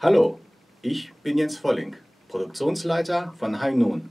Hallo, ich bin Jens Volling, Produktionsleiter von High Noon,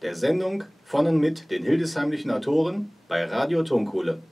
der Sendung von und mit den hildesheimlichen Autoren bei Radio Tonkohle.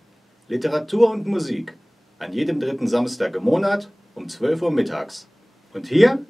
Literatur und Musik an jedem dritten Samstag im Monat um 12 Uhr mittags. Und hier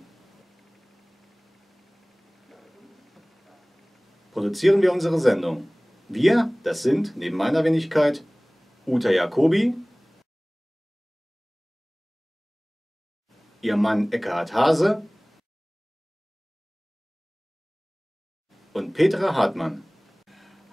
produzieren wir unsere Sendung. Wir, das sind neben meiner Wenigkeit Uta Jacobi, ihr Mann Eckhard Hase und Petra Hartmann.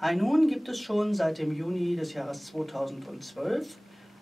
Hainun gibt es schon seit dem Juni des Jahres 2012.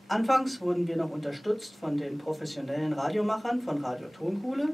Anfangs wurden wir noch unterstützt von den professionellen Radiomachern von Radio Tonkuhle.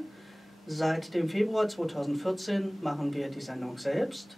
Seit dem Februar 2014 machen wir die Sendung selbst.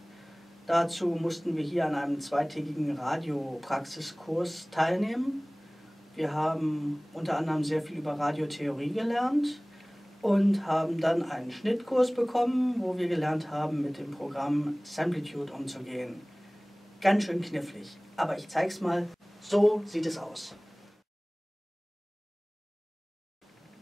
Dazu mussten wir hier an einem zweitägigen Radiopraxiskurs teilnehmen. Wir haben unter anderem sehr viel über Radiotheorie gelernt und haben dann einen Schnittkurs bekommen, wo wir gelernt haben, mit dem Programm Samplitude umzugehen. Ganz schön knifflig, aber ich zeig's mal. So sieht es aus.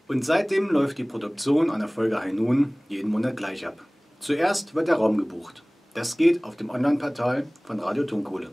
Und seitdem läuft die Produktion einer Folge High Noon jeden Monat gleich ab. Zuerst wird der Raum gebucht. Das geht auf dem Online-Portal von Radio Tonkohle.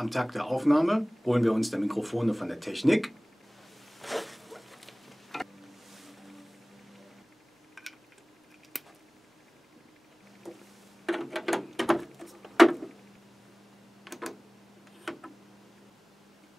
Am Tag der Aufnahme holen wir uns der Mikrofone von der Technik.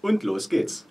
Und los geht's.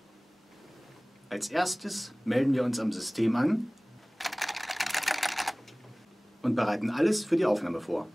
Als erstes melden wir uns am System an und bereiten alles für die Aufnahme vor.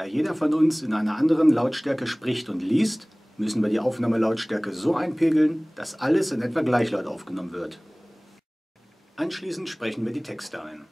Da jeder von uns in einer anderen Lautstärke spricht und liest, müssen wir die Aufnahmelautstärke so einpegeln, dass alles in etwa gleich laut aufgenommen wird. Anschließend sprechen wir die Texte ein.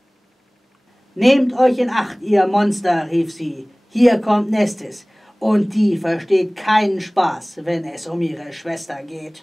Nehmt euch in Acht, ihr Monster, rief sie. Hier kommt Nestis. Und die versteht keinen Spaß, wenn es um ihre Schwester geht.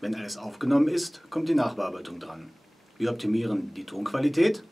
Wenn alles aufgenommen ist, kommt die Nachbearbeitung dran. Wir optimieren die Tonqualität,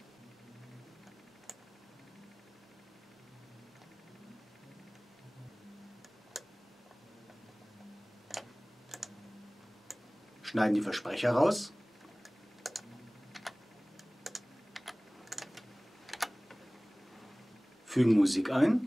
schneiden die Versprecher raus, fügen Musik ein,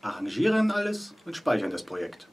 arrangieren alles und speichern das Projekt.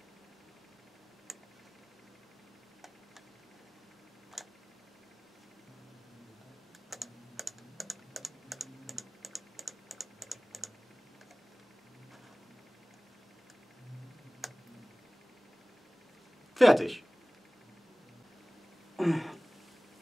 Fertig.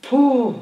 Puh.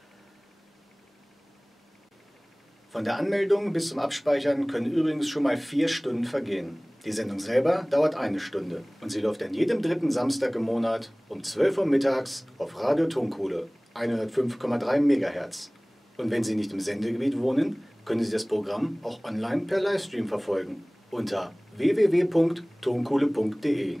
Von der Anmeldung bis zum Abspeichern können übrigens schon mal vier Stunden vergehen. Die Sendung selber dauert eine Stunde und sie läuft an jedem dritten Samstag im Monat um 12 Uhr mittags auf Radio Tonkohle 105,3 MHz. Und wenn Sie nicht im Sendegebiet wohnen, können Sie das Programm auch online per Livestream verfolgen unter www.tonkohle.de.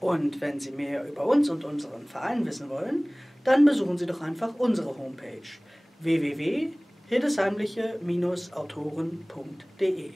Und wenn Sie mehr über uns und unseren Verein wissen wollen, dann besuchen Sie doch einfach unsere Homepage www.hildesheimliche-autoren.de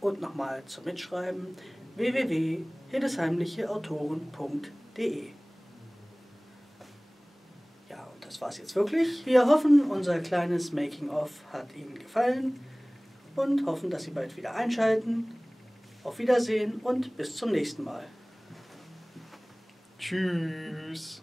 und nochmal zum Mitschreiben www.hildesheimlicheautoren.de. Das war's jetzt wirklich. Wir hoffen, unser kleines Making-of hat Ihnen gefallen und hoffen, dass Sie bald wieder einschalten. Auf Wiedersehen und bis zum nächsten Mal. Tschüss.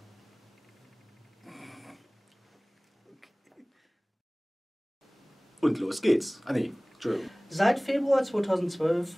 Und los geht's. Ah nee, Entschuldigung. Seit Februar 2012,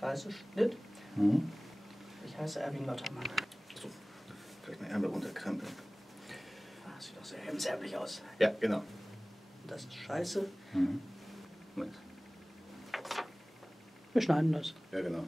scheiße, Schnitt, Hm? ich heiße Erwin Lottermann. So, vielleicht eine Ärmel runterkrempeln. Ah, sieht doch sehr hemsärmlich aus. Ja, genau. Das ist scheiße. Mhm. Moment. Wir schneiden das. Ja, genau.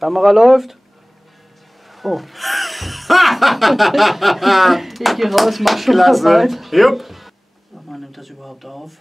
Kamera läuft. Oh. ich gehe raus, mach schon Klasse. Jupp. Sag mal, nimmt das überhaupt auf?